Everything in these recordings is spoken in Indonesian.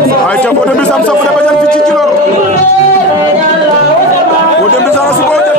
ay ca Fodé Mbissane sa Fodé Badiane fii ci Djilor Fodé Mbissane si Fodé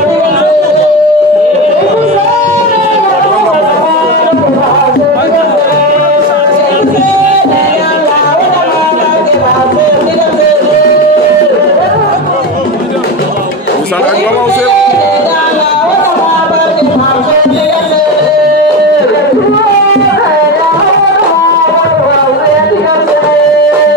Mbissane ak Mama Ousseyn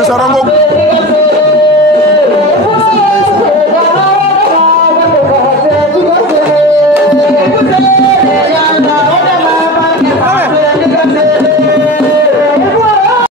Fodé Mbissane a ngoog